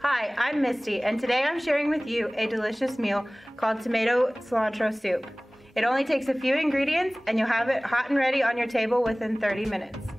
Hi, I'm Misty, and today I'm sharing with you a delicious meal called tomato cilantro soup. It only takes a few ingredients, and you'll have it hot and ready on your table within 30 minutes.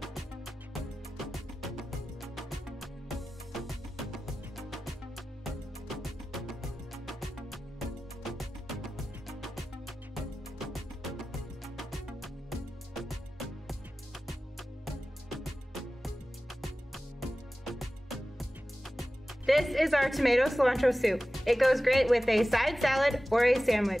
This is our tomato cilantro soup. It goes great with a side salad or a sandwich.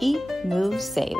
Eat, move, save.